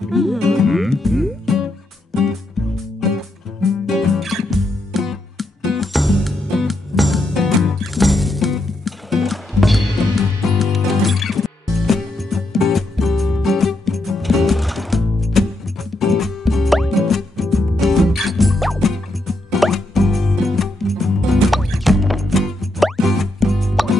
嗯。嗯嗯